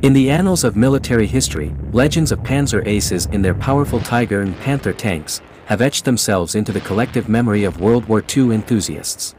In the annals of military history, legends of Panzer aces in their powerful Tiger and Panther tanks have etched themselves into the collective memory of World War II enthusiasts.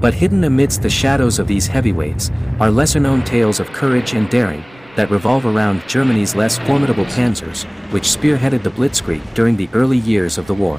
But hidden amidst the shadows of these heavyweights are lesser-known tales of courage and daring that revolve around Germany's less formidable panzers, which spearheaded the Blitzkrieg during the early years of the war.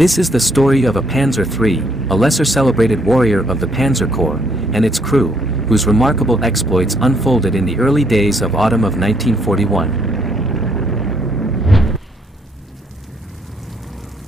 This is the story of a Panzer III, a lesser celebrated warrior of the Panzer Corps, and its crew, whose remarkable exploits unfolded in the early days of autumn of 1941.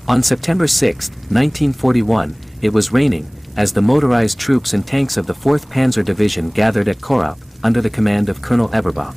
On September 6, 1941, it was raining, as the motorized troops and tanks of the 4th Panzer Division gathered at Korab, under the command of Colonel Eberbach.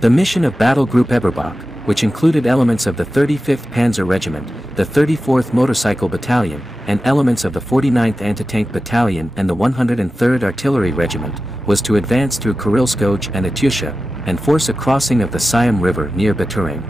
The mission of Battle Group Eberbach, which included elements of the 35th Panzer Regiment, the 34th Motorcycle Battalion, and elements of the 49th Anti-Tank Battalion and the 103rd Artillery Regiment, was to advance through Kurilskoye and Atusha, and force a crossing of the Seym River near Baturin.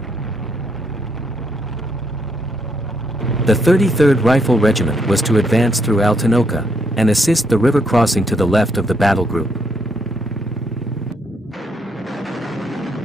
The 33rd Rifle Regiment was to advance through Altanoka, and assist the river crossing to the left of the battle group.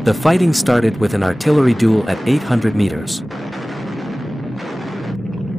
The fighting started with an artillery duel at 800 meters.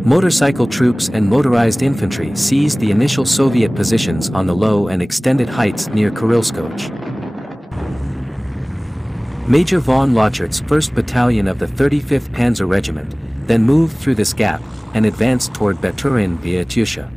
Motorcycle troops and motorized infantry seized the initial Soviet positions on the low and extended heights near Kurilskoye. Major von Lauchert's 1st Battalion of the 35th Panzer Regiment then moved through this gap and advanced toward Baturin via Tusha.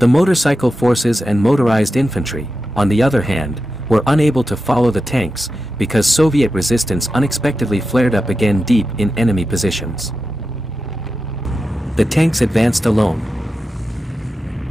The motorcycle forces and motorized infantry, on the other hand, were unable to follow the tanks because Soviet resistance unexpectedly flared up again deep in enemy positions. The tanks advanced alone,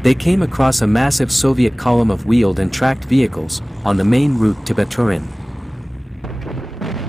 they came across a massive Soviet column of wheeled and tracked vehicles on the main route to Baturin.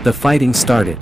The fighting started.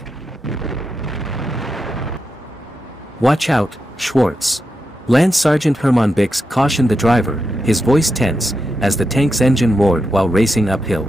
Watch out, Schwartz. Lance Sergeant Hermann Bix cautioned the driver, his voice tense, as the tank's engine roared while racing uphill.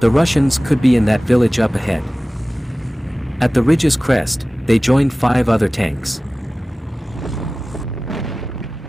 The Russians could be in that village up ahead. At the ridge's crest, they joined five other tanks.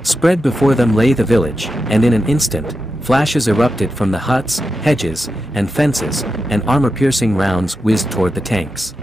Spread before them lay the village, and in an instant, flashes erupted from the huts, hedges, and fences, and armor-piercing rounds whizzed toward the tanks.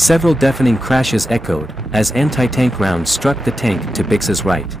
Several deafening crashes echoed, as anti-tank rounds struck the tank to Bix's right.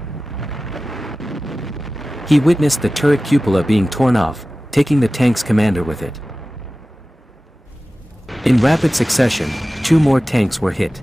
He witnessed the turret cupola being torn off, taking the tank's commander with it. In rapid succession, two more tanks were hit.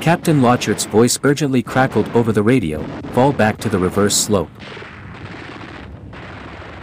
Captain Lauchert's voice urgently crackled over the radio, fall back to the reverse slope.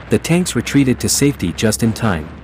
The tanks retreated to safety just in time.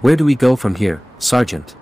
Where do we go from here, Sergeant?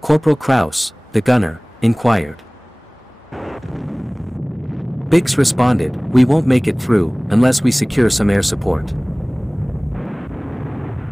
Corporal Kraus, the gunner, inquired. Bix responded, we won't make it through, unless we secure some air support.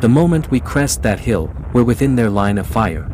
The moment we crest that hill, we're within their line of fire.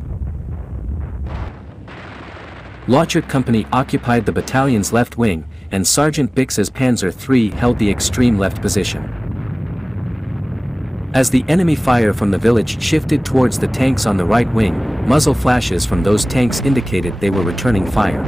Lauchert Company occupied the battalion's left wing, and Sergeant Bix's Panzer III held the extreme left position. As the enemy fire from the village shifted towards the tanks on the right wing, muzzle flashes from those tanks indicated they were returning fire.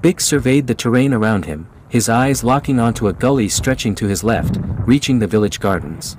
Bix surveyed the terrain around him, his eyes locking onto a gully stretching to his left, reaching the village gardens.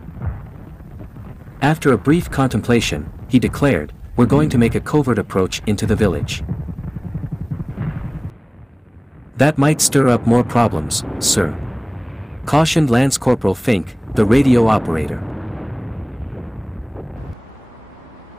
After a brief contemplation, he declared, we're going to make a covert approach into the village. That might stir up more problems, sir. Cautioned Lance Corporal Fink, the radio operator.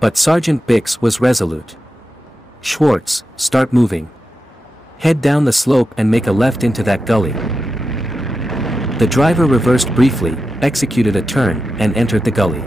But Sergeant Bix was resolute. Schwartz, start moving. Head down the slope and make a left into that gully. The driver reversed briefly, executed a turn, and entered the gully.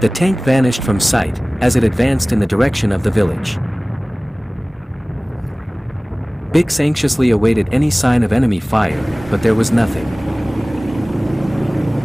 The tank vanished from sight, as it advanced in the direction of the village. Bix anxiously awaited any sign of enemy fire, but there was nothing.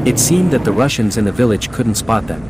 It seemed that the Russians in the village couldn't spot them.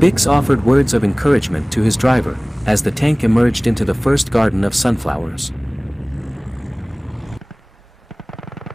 Bix offered words of encouragement to his driver, as the tank emerged into the first garden of sunflowers.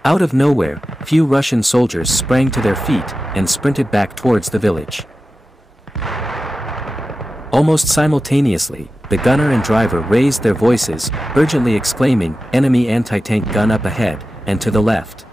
Out of nowhere, few Russian soldiers sprang to their feet and sprinted back towards the village. Almost simultaneously, the gunner and driver raised their voices, urgently exclaiming, enemy anti-tank gun up ahead, and to the left.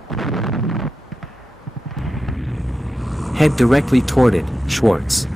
Head directly toward it, Schwartz.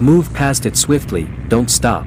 Move past it swiftly, don't stop.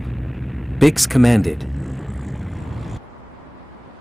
Bix commanded.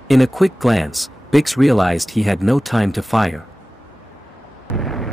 In a quick glance, Bix realized he had no time to fire.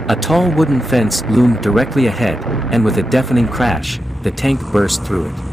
A tall wooden fence loomed directly ahead, and with a deafening crash, the tank burst through it.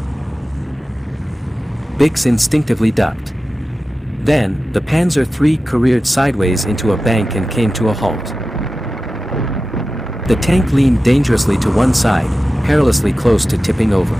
Bix instinctively ducked. Then, the Panzer III careered sideways into a bank and came to a halt. The tank leaned dangerously to one side, perilously close to tipping over.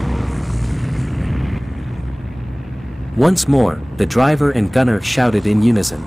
Once more, the driver and gunner shouted in unison.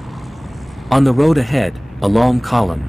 On the road ahead, a long column.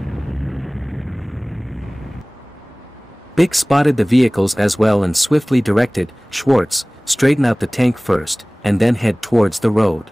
Bix spotted the vehicles as well and swiftly directed, Schwartz, straighten out the tank first, and then head towards the road.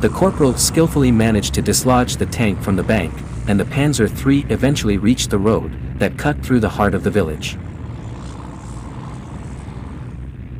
The corporal skillfully managed to dislodge the tank from the bank, and the Panzer III eventually reached the road that cut through the heart of the village.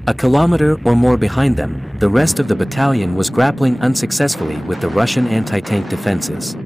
A kilometer or more behind them, the rest of the battalion was grappling unsuccessfully with the Russian anti-tank defenses.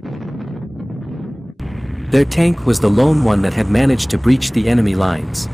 Their tank was the lone one that had managed to breach the enemy lines.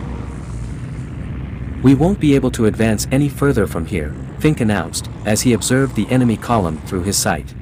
We won't be able to advance any further from here, Fink announced, as he observed the enemy column through his sight.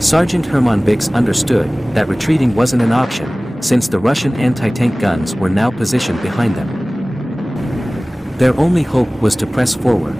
Sergeant Hermann Bix understood that retreating wasn't an option, since the Russian anti-tank guns were now positioned behind them. Their only hope was to press forward.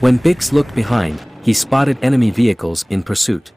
When Bix looked behind, he spotted enemy vehicles in pursuit.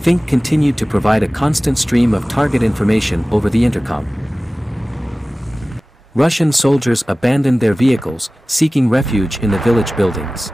Fink continued to provide a constant stream of target information over the intercom. Russian soldiers abandoned their vehicles, seeking refuge in the village buildings.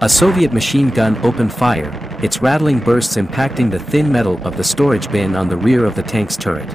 A Soviet machine gun opened fire, its rattling bursts impacting the thin metal of the storage bin on the rear of the tank's turret.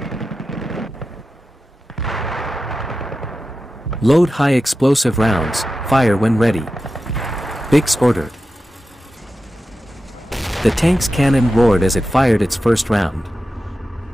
Load high explosive rounds, fire when ready. Bix ordered. The tank's cannon roared as it fired its first round.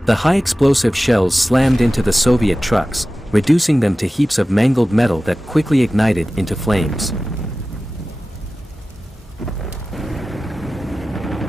The high explosive shells slammed into the Soviet trucks, reducing them to heaps of mangled metal that quickly ignited into flames.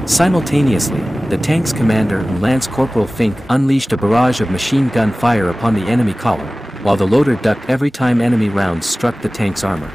Simultaneously, the tank's commander and Lance Corporal Fink unleashed a barrage of machine gun fire upon the enemy column, while the loader ducked every time enemy rounds struck the tank's armor.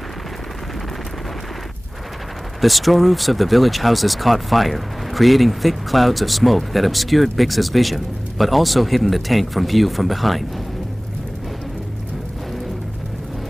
The straw roofs of the village houses caught fire, creating thick clouds of smoke that obscured Bix's vision, but also hidden the tank from view from behind.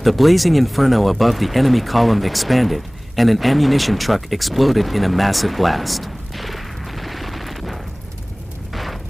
The blazing inferno above the enemy column expanded, and an ammunition truck exploded in a massive blast.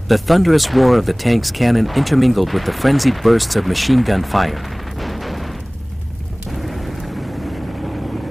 The thunderous roar of the tank's cannon intermingled with the frenzied bursts of machine gun fire.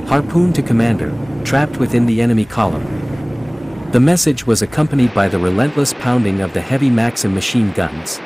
Harpoon to commander, trapped within the enemy column. The message was accompanied by the relentless pounding of the heavy Maxim machine guns.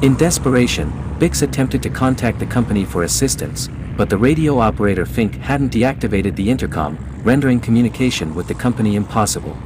In desperation, Bix attempted to contact the company for assistance, but the radio operator Fink hadn't deactivated the intercom, rendering communication with the company impossible.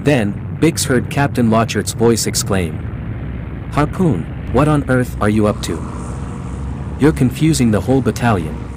Then, Bix heard Captain Lauchert's voice exclaim. Harpoon, what on earth are you up to? You're confusing the whole battalion.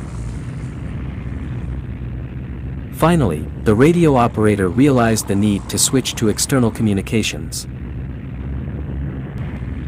Finally, the radio operator realized the need to switch to external communications.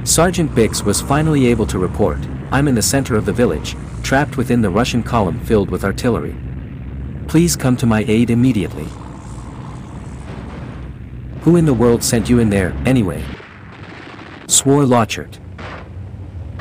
Sergeant Bix was finally able to report, I'm in the center of the village, trapped within the Russian column filled with artillery. Please come to my aid immediately. Who in the world sent you in there, anyway? Swore Lauchert.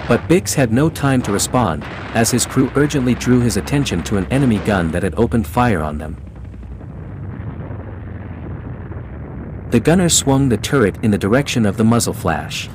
But Bix had no time to respond, as his crew urgently drew his attention to an enemy gun that had opened fire on them. The gunner swung the turret in the direction of the muzzle flash.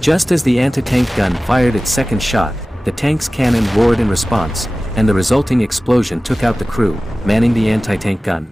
Just as the anti-tank gun fired its second shot, the tank's cannon roared in response, and the resulting explosion took out the crew, manning the anti-tank gun.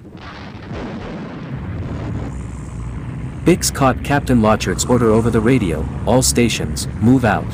Bix caught Captain Lauchert's order over the radio, all stations, move out.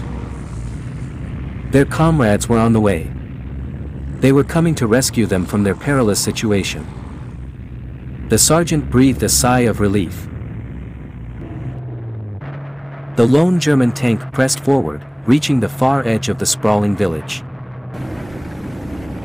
Their comrades were on the way. They were coming to rescue them from their perilous situation. The sergeant breathed a sigh of relief. The lone German tank pressed forward, reaching the far edge of the sprawling village.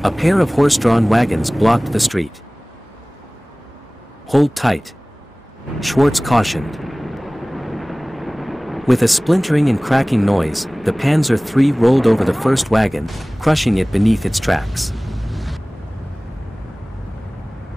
A pair of horse-drawn wagons blocked the street. Hold tight. Schwartz cautioned. With a splintering and cracking noise, the Panzer III rolled over the first wagon, crushing it beneath its tracks.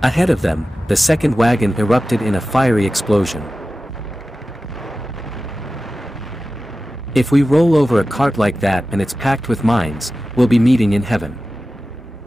Ahead of them, the second wagon erupted in a fiery explosion. If we roll over a cart like that and it's packed with mines, we'll be meeting in heaven.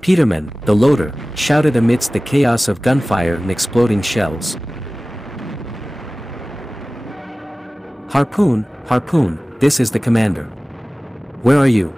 Peterman, the loader, shouted amidst the chaos of gunfire and exploding shells. Harpoon, Harpoon, this is the commander. Where are you?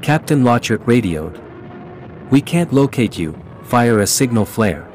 Captain Lauchert radioed. We can't locate you, fire a signal flare.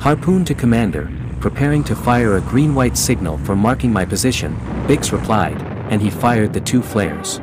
Harpoon to commander, preparing to fire a green-white signal for marking my position, Bix replied, and he fired the two flares.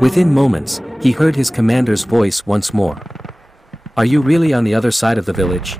Within moments, he heard his commander's voice once more. Are you really on the other side of the village?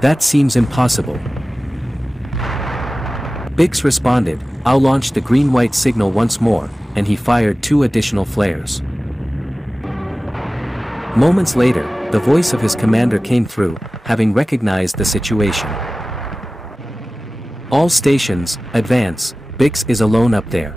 That seems impossible. Bix responded, I'll launch the green-white signal once more, and he fired two additional flares. Moments later, the voice of his commander came through, having recognized the situation. All stations, advance, Bix is alone up there.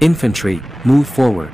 Infantry, move forward.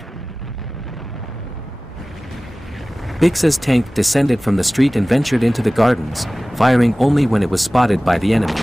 Bix's tank descended from the street and ventured into the gardens, firing only when it was spotted by the enemy.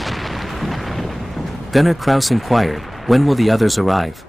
Gunner Kraus inquired, when will the others arrive?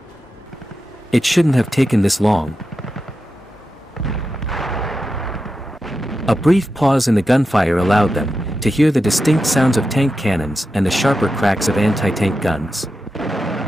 It shouldn't have taken this long. A brief pause in the gunfire allowed them to hear the distinct sounds of tank cannons and the sharper cracks of anti-tank guns.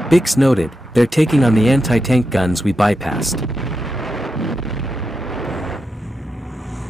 Bix noted, they're taking on the anti-tank guns we bypassed.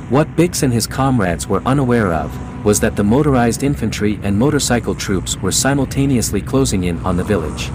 What Bix and his comrades were unaware of, was that the motorized infantry and motorcycle troops were simultaneously closing in on the village.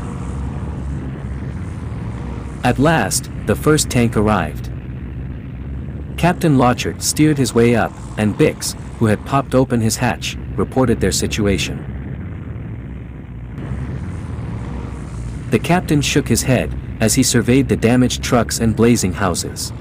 At last, the first tank arrived. Captain Lauchert steered his way up, and Bix, who had popped open his hatch, reported their situation. The captain shook his head, as he surveyed the damaged trucks and blazing houses.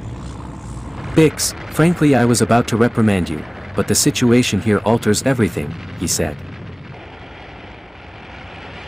Bix, frankly I was about to reprimand you, but the situation here alters everything, he said.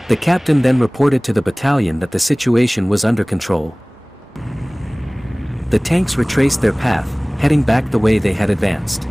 The captain then reported to the battalion that the situation was under control. The tanks retraced their path, heading back the way they had advanced.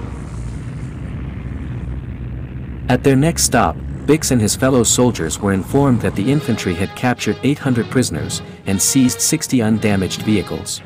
At their next stop, Bix and his fellow soldiers were informed that the infantry had captured 800 prisoners and seized 60 undamaged vehicles.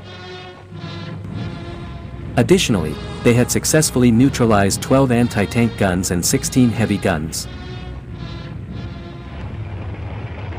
Additionally, they had successfully neutralized 12 anti-tank guns and 16 heavy guns.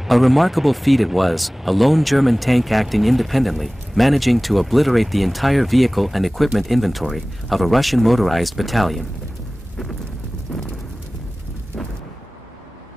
A remarkable feat it was, a lone German tank acting independently, managing to obliterate the entire vehicle and equipment inventory of a Russian motorized battalion.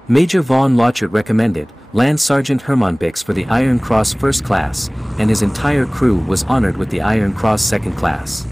Major von Lauchert recommended Lance Sergeant Hermann Bix for the Iron Cross First Class, and his entire crew was honored with the Iron Cross Second Class.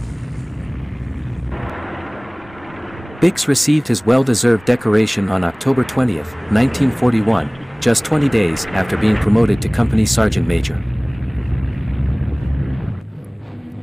Bix received his well-deserved decoration on October 20, 1941, just 20 days after being promoted to Company Sergeant Major.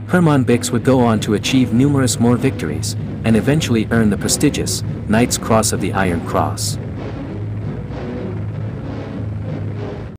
Hermann Bix would go on to achieve numerous more victories, and eventually earn the prestigious Knight's Cross of the Iron Cross.